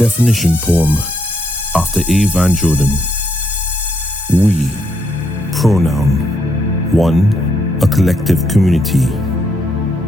Definition poem after A. Van Jordan. We, pronoun. One, a collective community.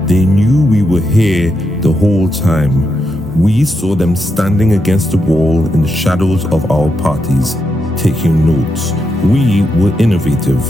They knew we were here the whole time. We saw them standing against the wall in the shadows of our parties, taking notes. We were innovative.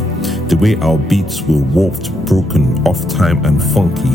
The way our beats were warped, broken, off time, and funky.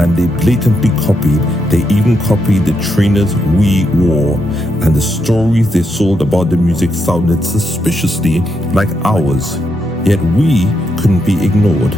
And they blatantly copied, they even copied the trainers we wore. And the stories they sold about the music sounded suspiciously like ours. Yet we couldn't be ignored.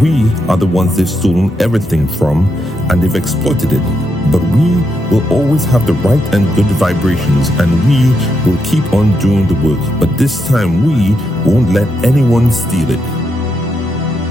We are the ones they've stolen everything from, and they've exploited it. But we will always have the right and good vibrations, and we will keep on doing the work. But this time, we won't let anyone steal it.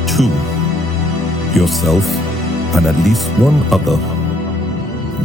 Two, yourself and at least one other.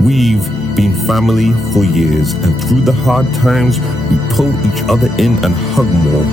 We've been family for years, and through the hard times, we pull each other in and hug more.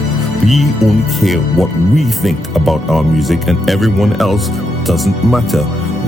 We only care what we think about our music, and everyone else doesn't matter.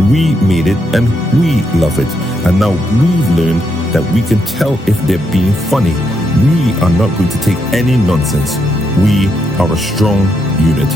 We made it and we love it. And now we've learned that we can tell if they're being funny. We are not going to take any nonsense. We are a strong unit.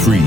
Three,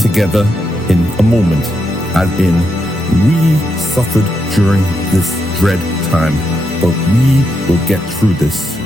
together in a moment, as in, we suffered during this dread time, but we will get through this.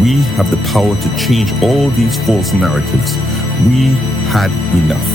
We have the power to change all these false narratives. We had enough.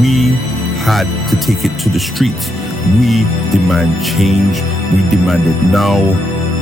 We had to take it to the streets. We demand change. We demand it now.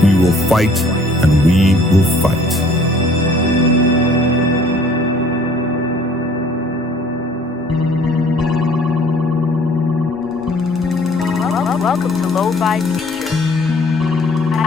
We will fight and we will fight. Welcome to Lo-Fi Future.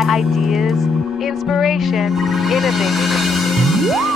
Ideas, inspiration, innovation.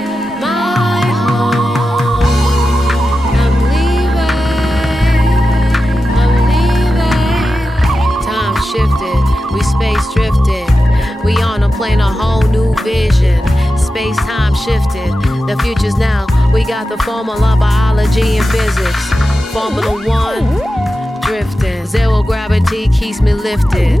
The formula, of biology, and physics. Formula One, drifting. Zero gravity keeps me lifted.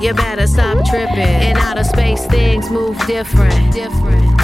You better stop tripping. In outer space, things move different. Different.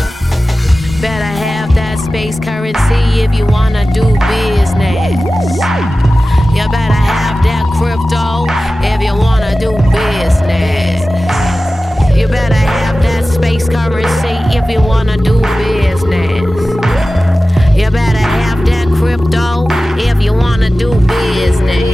Better have that space currency if you wanna do business. You better have that crypto if you wanna do business. You better have that space currency if you wanna do business. Do business.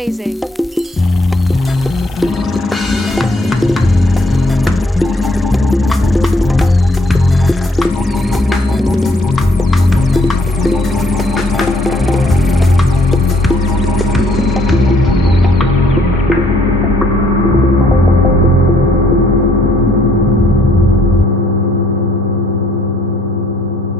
Amazing.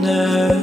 Know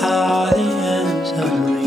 how the ends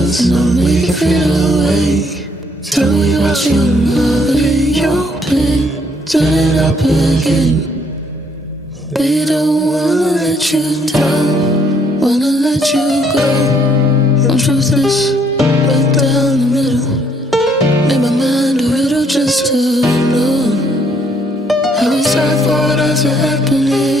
it's our fault as it happening.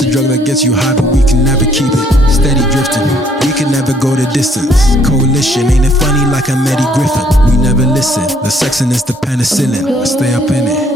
That's a drug that gets you high, but we can never keep it. Steady drifting, we can never go the distance. Coalition, ain't it funny like I'm Eddie Griffin? We never listen. The sexing is the penicillin. I stay up in it.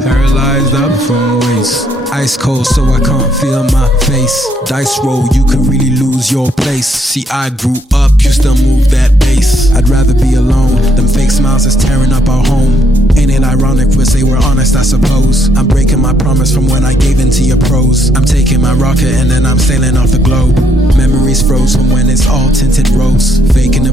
Paralyzed up from waist. Ice cold, so I can't feel my face. Dice roll, you can really lose your place. See, I grew up, used to move that bass. I'd rather be alone. Them fake smiles is tearing up our home. Ain't it ironic? Wish they were honest, I suppose. I'm breaking my promise from when I gave into your prose. I'm taking my rocket and then I'm sailing off the globe. Memories froze from when it's all tinted rose. Faking the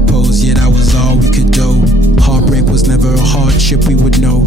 pose, yeah, that was all we could do. Heartbreak was never a hardship we would know.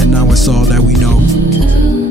And now it's all that we know.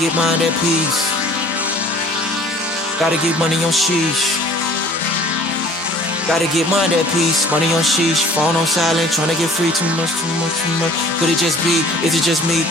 Get mine at peace. Gotta get money on sheesh. Gotta get mine at peace. Money on sheesh. Phone on silent. Tryna get free. Too much, too much, too much. Could it just be? Is it just me?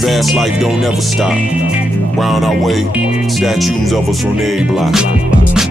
Fast life don't ever stop. Round our way, statues of us on every block.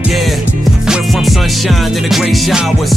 Yeah, went from sunshine to the gray showers.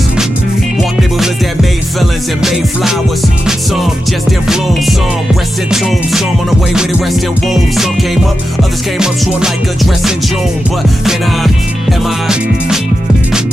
Walk neighborhoods that made felons and made flowers. Some just in bloom, some rest in tomb, some on the way with it rest in womb. Some came up, others came up short like a dress in June. But then I, am I?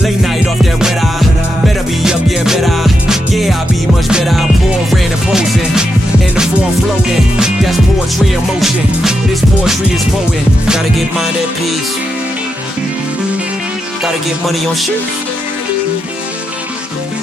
Late night off that red eye. Better be up, yeah, better. Yeah, I'll be much better. I'm pouring and posing. In the form floating. That's poetry in motion. This poetry is poet. Gotta get mine at peace. Gotta get money on shoes.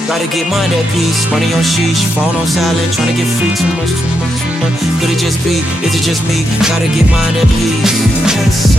Gotta get mine at peace. Money on sheesh. Phone on silent. Trying to get free too much, too much, too much. Could it just be? Is it just me? Gotta get mine at peace.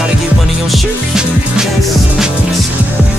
Gotta get money on shoes.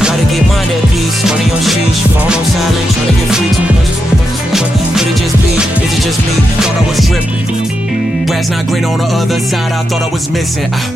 Gotta get mine at peace. Money on sheesh. Phone on silent. Trying to get free too much, much. Could it just be? Is it just me? Thought I was tripping. Grass not green on the other side. I thought I was missing. Ah,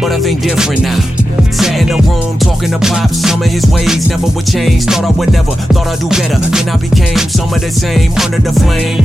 but I think different now. Sat in the room talking to Pop. Some of his ways never would change. Thought I would never. Thought I'd do better. Then I became some of the same under the flame.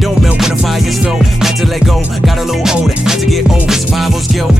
Don't melt when the fire's felt. Had to let go. Got a little older. Had to get over survival's guilt.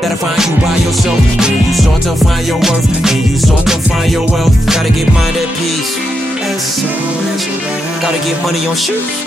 That'll find you by yourself. When you start to find your worth and you start to find your wealth. Gotta get mine at peace. Gotta get money on shoes.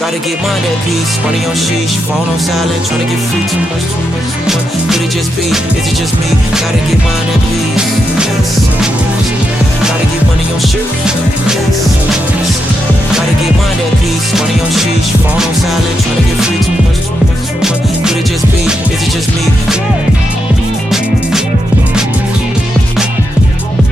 Gotta get mine at peace. Money on sheesh. Phone on silent. Trying to get free too much, too much, too much. Could it just be? Is it just me? Gotta get mine at peace. Gotta get money on shoes.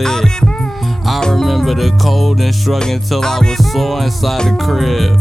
I remember the cold and shrugging till I was sore inside the crib.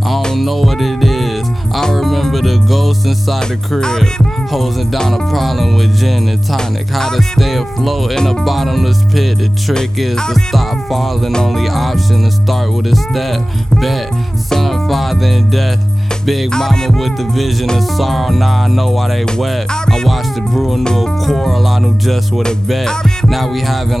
I don't know what it is. I remember the ghost inside the crib. Hosing down a problem with gin and tonic. How to stay afloat in a bottomless pit. The trick is to stop falling. Only option to start with a step. Bet, son, father, and death. Big mama with the vision of sorrow. Now I know why they wept. I watched it brew into a quarrel. I knew just what to bet. Now we having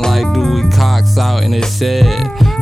like Dewey Cox out in the shed.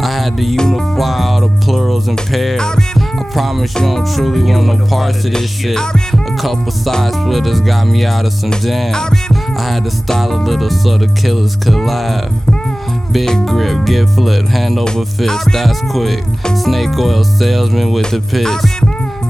I had to unify all the plurals and pairs. I promise you don't truly want no parts of this shit. A couple side splitters got me out of some jams. I had to style a little so the killers could laugh. Big grip, get flipped, hand over fist, that's quick. Snake oil salesman with the pitch.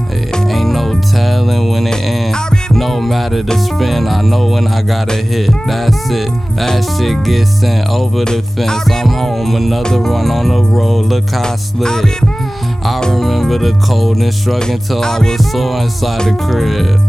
Hey, ain't no telling when it ends. No matter the spin, I know when I gotta hit. That's it. That shit gets sent over the fence. I'm home, another run on the road. Look how I slid. I remember the cold and shrugging till I was sore inside the crib.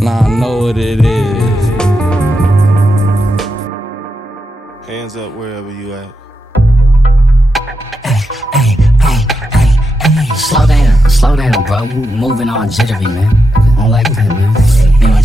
Now I know what it is. Hands up wherever you at. Slow down, slow down, bro. Moving on jittery, man. I don't like that, man.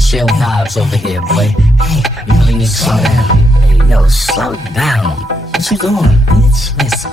Chill vibes over here, boy. Hey, You really need to slow down. Yo, slow down. What you doing, bitch? Listen,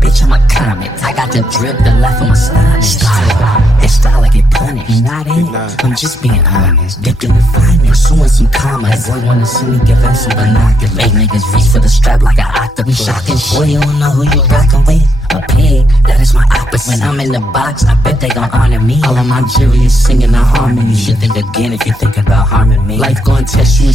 bitch, I'm a comic. I got the drip that left on my style. style. It's style, I get punished. Not it. I'm just being honest. Dipped in the finest, suing some commas. Boy, wanna see me give out some binoculars. Make niggas reach for the strap like an octopus. Shocking boy, you don't know who you rockin' with. A pig, that is my opposite. When I'm in the box, I bet they gon' honor me. All of my jury is singing a harmony. You should think again if you're thinking about harming me. Life gon' test you and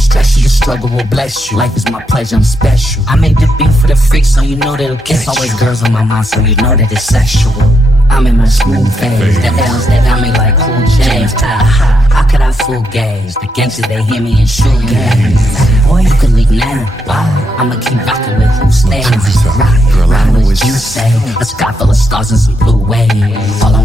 stress you. The struggle will bless you. Life is my pleasure, I'm special. I make the beat for the freaks, so you know that it'll catch. Always girls on my mind, so you know that it's sexual. I'm in my smooth phase. The L's that got me like cool James. Ha, ha. How could I fool gays? The gangsters they hear me and shoot gays. Boy, you can leave now. Why? I'ma keep rocking with who stays. Rock, know what you say. A sky full of stars and some blue waves. All I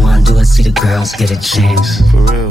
wanna do is see the girls get a chance. For real.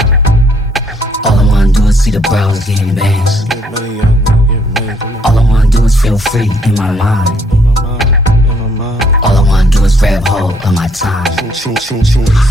All I wanna do is see the bros getting bands. Get money, young man, get money. Come on. All I wanna do is feel free in my mind. All I wanna grab hold of my time.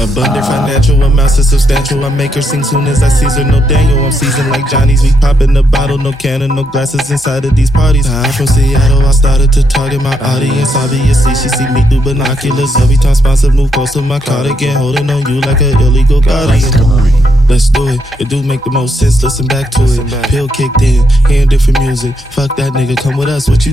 Abundant financial amounts is substantial. I make her sing soon as I seize her. No Daniel, I'm seasoned like Johnny's. We pop in the bottle, no cannon, no glasses inside of these parties. I'm from Seattle, I started to target my audience. Obviously, she see me through binoculars. Every time sponsor move close to my cardigan, holding on you like an illegal guardian. Let's do it. It do make the most sense. Listen back to it. Pill kicked in, hearing different music. Fuck that nigga, come with us. What you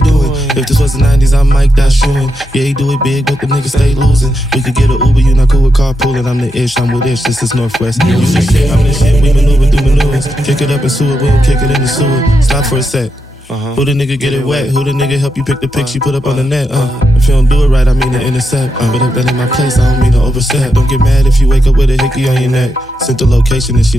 doing? If this was the 90s, I might die shooting. Yeah, he do it big, but the nigga stay losing. We could get a Uber, you not cool with carpooling. I'm the ish, I'm with ish. This is Northwest. You the shit, I'm the shit. We maneuver through maneuvers. Kick it up and sewer, we don't kick it in the sewer. Stop for a sec. Who the nigga get it wet? Who the nigga help you pick the pics you put up on the net? Uh, if you don't do it right, I mean to intercept. Uh, but if that ain't my place, I don't mean to overstep. Don't get mad if you wake up with a hickey on your neck. Sent the location and she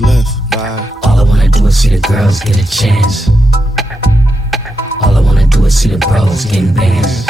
left. Bye. All I wanna do is see the girls get a chance. All I wanna do is see the bros getting bands.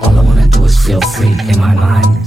All I wanna do is feel free in my mind.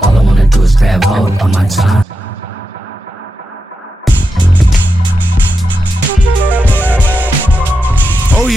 All I wanna do is grab hold of my time.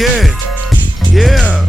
Yeah, yeah.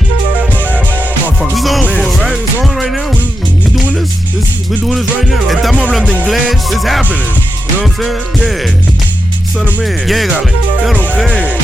We going for it, right? It's on right now. We, we doing this. This is, we doing this right now. Right? Estamos hablando inglés. It's happening. You know what I'm saying? Yeah. Son of man. Llégale. Qué okay.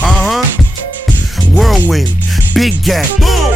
Uh huh. Whirlwind, big gag,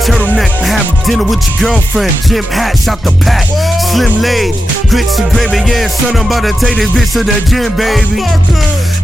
turtleneck, have dinner with your girlfriend, gym hat, out the pack, slim lady, grits and gravy, yeah, son, I'm about to take this bitch to the gym, baby.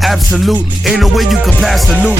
Absolutely, ain't no way you can pass the loot.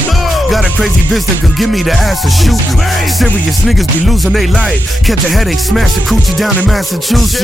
Got a crazy bitch that could give me the ass to shoot me. Serious niggas be losing their life, catch a headache, smash a coochie down in Massachusetts.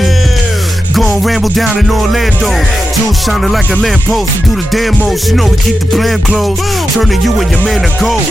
Go and ramble down in Orlando, jewels shining like a lamppost. We do the damn most, you know we keep the plan closed. Turning you and your man to ghost.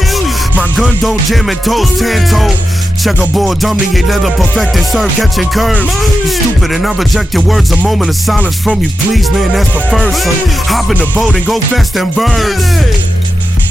My gun don't jam and toast, toe. Checkerboard, dominate, leather, perfect and serve, catching curves. You stupid and I reject your words. A moment of silence from you, please, man, that's preferred, son. Hop in the boat and go fast and birds.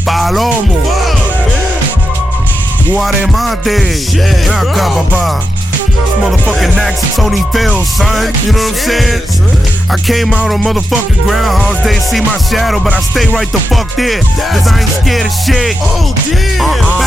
Palomo. Guaremate. Ven acá, papá. This motherfucking Nax and Tony Fails, son. You know what I'm saying? I came out on motherfucking Groundhog's Day, see my shadow, but I stay right the fuck there. Cause I ain't scared of shit. Oh, damn. Uh-uh.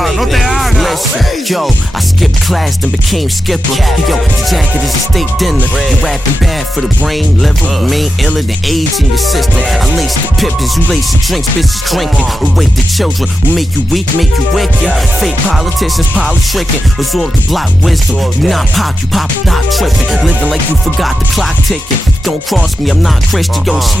No te hagas. Listen, yo, I skipped class then became skipper. Yo, the jacket is a steak dinner. You rapping bad for the brain, liver, remain iller than AIDS in your system. I lace the pippins, you lace the drinks, bitches drinking. Awake the children, who make you weak, make you wicked. Fake politicians, politricking, absorb the block wisdom. Not pop, you pop not tripping. Living like you forgot the clock ticking. Don't cross me, I'm not Christian. Yo, she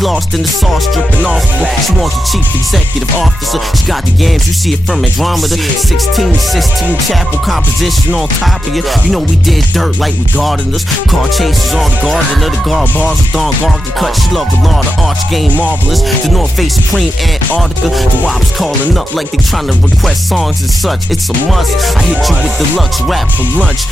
lost in the sauce, dripping off. She wants the chief executive officer. She got the yams, you see it from Andromeda. 16, 16 chapel composition on top of you. You know we did dirt like we gardeners. Car chases on the gardener. The guard bars is Don Garden cut. She love the law, the arch game marvelous. The North Face Supreme Antarctica. The wops calling up like they trying to request songs and such. It's a must. I hit you with deluxe rap for lunch.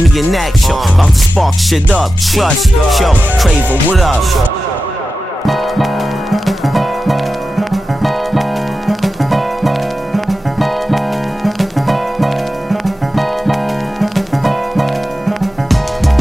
Me and that show. About to spark shit up. Trust. Yo, Craven, what up?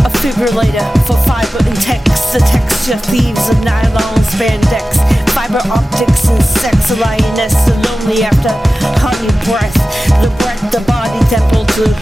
A fibrillator for fiber and text. The texture thieves of nylon spandex. Fiber optics and sex. A lioness so lonely after honey breath. The breath, the body temple to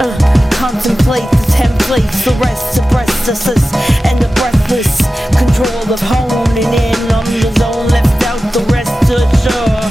uh, contemplate the templates. The rest, the breast assist, and the breathless control of honing in on the zone. Left out the rest to shore.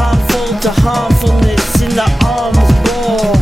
Harmful to harmfulness in the arms bore.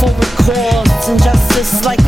For recourse and justice like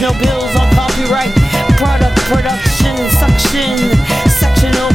no bills on copyright. Product production, suction, sectional.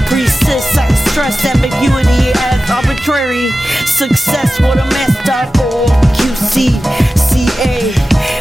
I stress ambiguity as arbitrary. Success what a mess mess.org. QC, CA.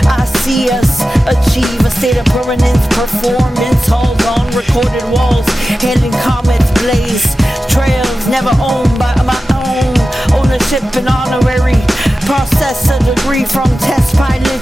I see us achieve a state of permanence. Performance halls on recorded walls. Handing comets blaze. Trails never owned by my own. Ownership and honorary. Process a degree from test doodads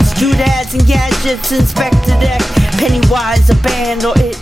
and gadgets. Inspector deck. Pennywise, a band or it.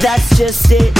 That's just it.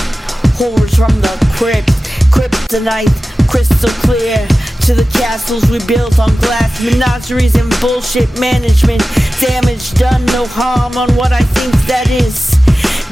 Horrors from the crypt. Kryptonite, crystal clear. To the castles we built on glass. Menageries and bullshit management. Damage done, no harm on what I think that is.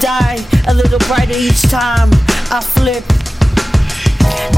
Die a little brighter each time I flip.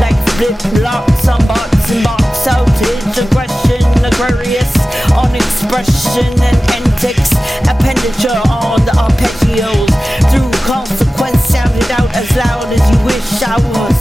Like flip locks on bots and box outage. Aggression, Aquarius on expression and antics. Appenditure on the arpeggios. Through consequence, sounded out as loud as you wish I was.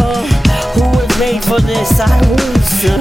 Uh, who was made for this? I was. Uh,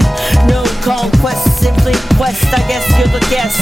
no conquest, simply quest. I guess you're the guest.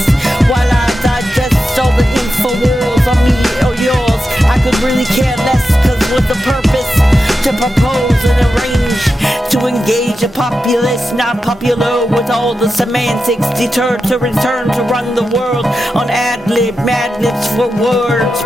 While I digest all the info wars on me or yours, I could really care less. Cause with the purpose to propose and arrange to engage a populace not popular with all the semantics deterred to return to run the world on ad lib madness for words.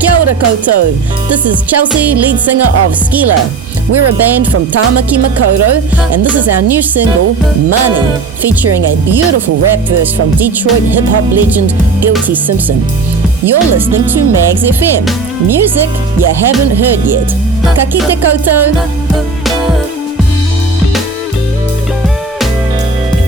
Kia ora koutou. This is Chelsea, lead singer of SKILAA. We're a band from Tamaki Makaurau, and this is our new single, Money, featuring a beautiful rap verse from Detroit hip hop legend Guilty Simpson. You're listening to Mags FM, music you haven't heard yet. Ka koutou.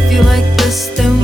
If you like this, then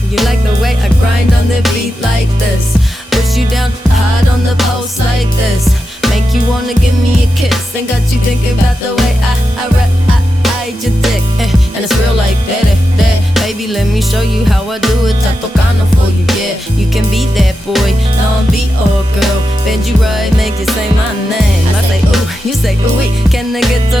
You like the way I grind on the beat like this. Push you down hard on the post like this. Make you wanna give me a kiss. And got you thinking about the way I, I rap, I, hide your dick. Eh, and it's real like that, eh, that. Baby, let me show you how I do it. Está tocando for you, yeah. You can be that boy. I'm beat or girl. Bend you right, make you say my name. I say, ooh, you say, ooh, wait. Can I get a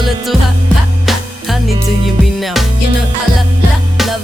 little hot, hot, hot? Honey, do you be now? You know I love,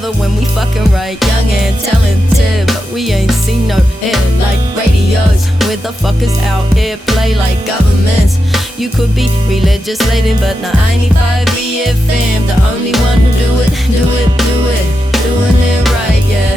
love when we fucking right. Young and talented, but we ain't seen no air like radios. Where the fuck is out here? Play like governments. You could be re-legislating, but now I need 5 BFM. The only one who do it, do it, do it, doing it right, yeah.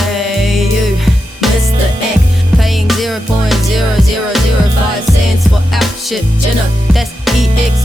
Hey you, Mr. Ek, paying 0.0005 cents for our shit. Know that's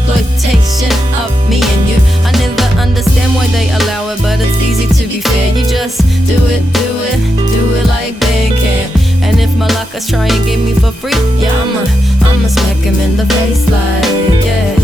exploitation of me and you. I never understand why they allow it, but it's easy to be fair. You just do it, do it, do it like Bandcamp. And if my lockers try and get me for free, yeah, I'ma, I'ma smack him in the face like, yeah.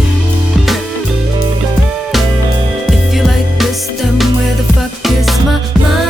If you like this, then where the fuck is my money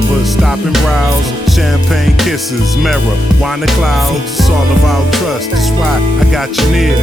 never stop and browse. Champagne kisses, mirror, wine the clouds. It's all about trust, that's why I got you near.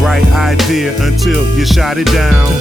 Bright idea until you shot it down.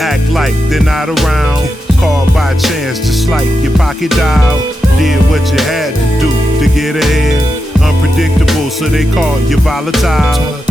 Act like they're not around. Called by chance, just like your pocket dial. Did what you had to do to get ahead. Unpredictable, so they call you volatile.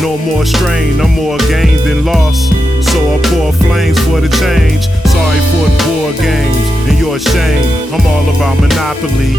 No more strain, no more gain than loss. So I pour flames for the change. Sorry for the board games and your shame. I'm all about monopoly,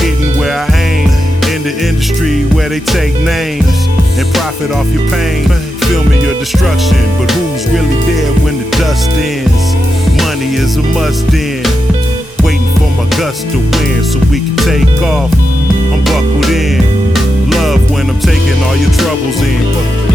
hitting where I aim. In the industry where they take names and profit off your pain. Filming your destruction, but who's really there when the dust ends? Money is a must in. Waiting for my gust to win so we can take off. I'm buckled in. Love when I'm taking all your troubles in.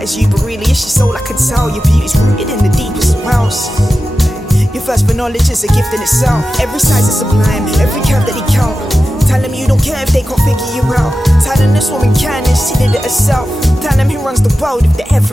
that is you, but really it's your soul. I can tell your beauty's rooted in the deepest wells. Your thirst for knowledge is a gift in itself. Every size is sublime, every curve that he count. Tell him you don't care if they can't figure you out. Tell him this woman can and she did it herself. Tell him he runs the world if they ever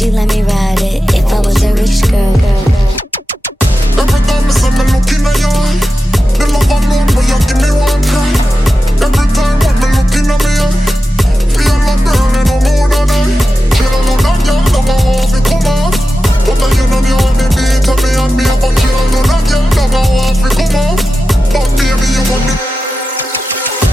you let me ride?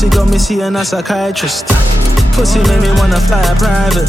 Pussy got me seeing a psychiatrist. Pussy made me wanna fly private.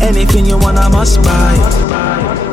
Anything you want, I must buy it.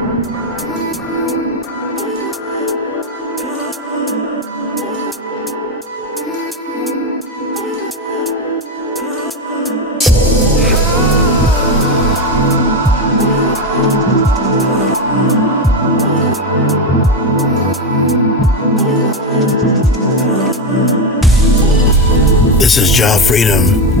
Jaw Freedom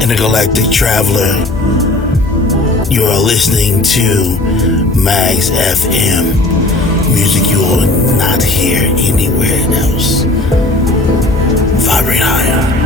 and the Galactic Traveler. You are listening to Mags FM. Music you will not hear anywhere else. Vibrate higher.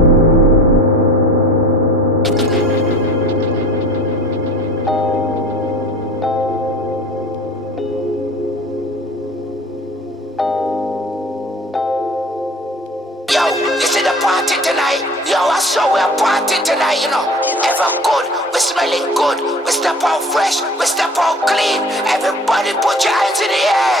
See the party tonight. Yo, I saw we're party tonight, you know. Ever good, we smelling good. We step out fresh, we step out clean. Everybody put your hands in the air.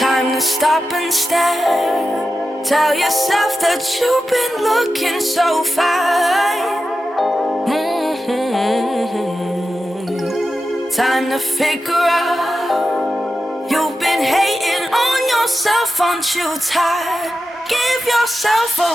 Time to stop and stare. Tell yourself that you've been looking so fine. Mhm. Time to figure out. Yourself, tired? Give yourself a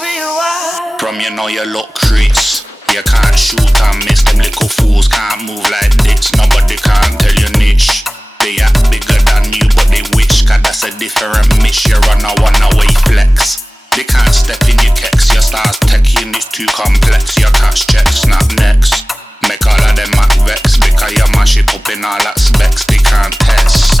while. From you know you look Chris. You can't shoot and miss them little fools can't move like this. Nobody can tell you niche. They act bigger than you, but they wish. Cause that's a different miss. You run a one away flex. They can't step in your kicks. Your stars teching is too complex. Your cash check snap next. Make all of them act vex. Because you mash it up in all aspects. They can't test.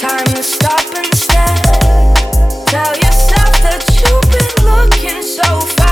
Time to stop and stare. Tell yourself that you've been looking so fine.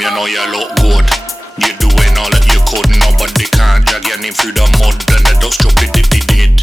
From you know you look good. You're doing all that you could. Nobody can't drag your name through the mud. And the ducks drop it if they did.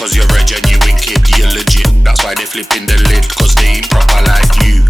Cause you're a genuine kid, you're legit. That's why they flipping the lid. Cause they ain't proper like you.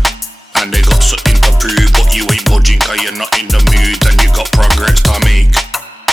And they got something to prove. But you ain't budging cause you're not in the mood. And you got progress to make.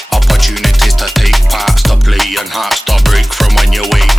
Opportunities to take part. Stop play and hearts to break from when you wake.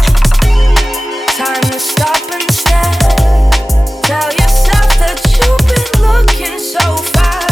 Time to stop and stare. Tell yourself that you've been looking so fine.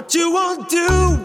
What you won't do,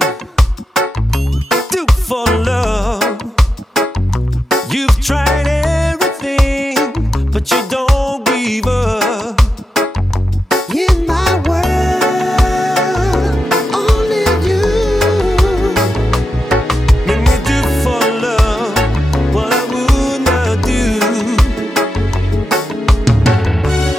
do for love.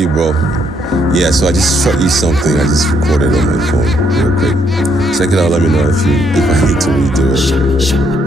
you, bro. Yeah, so I just shot you something. I just recorded on my phone real quick. Check it out. Let me know if you if I need to redo it.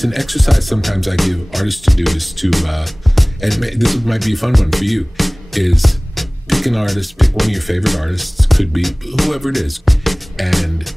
it's an exercise sometimes I give artists to do is to, uh, and this might be a fun one for you, is pick an artist, pick one of your favorite artists, could be whoever it is, and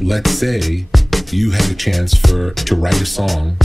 let's say you had a chance for to write a song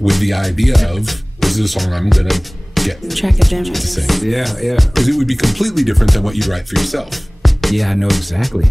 with the idea of this is a song I'm gonna get track to sing. Yeah, yeah. Because it would be completely different than what you'd write for yourself. Yeah, I know exactly.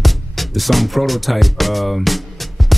The song prototype. Um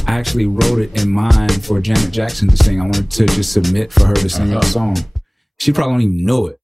I actually wrote it in mind for Janet Jackson to sing. I wanted to just submit for her to sing uh-huh. that song. She probably don't even know it.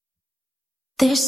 There's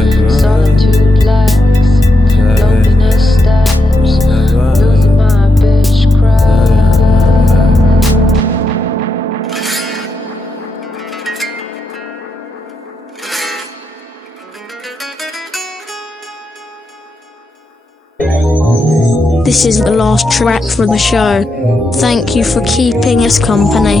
last track for the show. Thank you for keeping us company.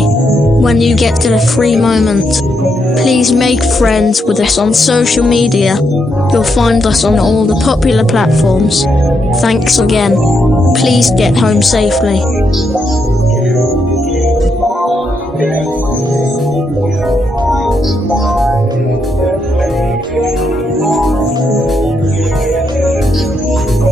When you get to the free moment, please make friends with us on social media. You'll find us on all the popular platforms. Thanks again. Please get home safely.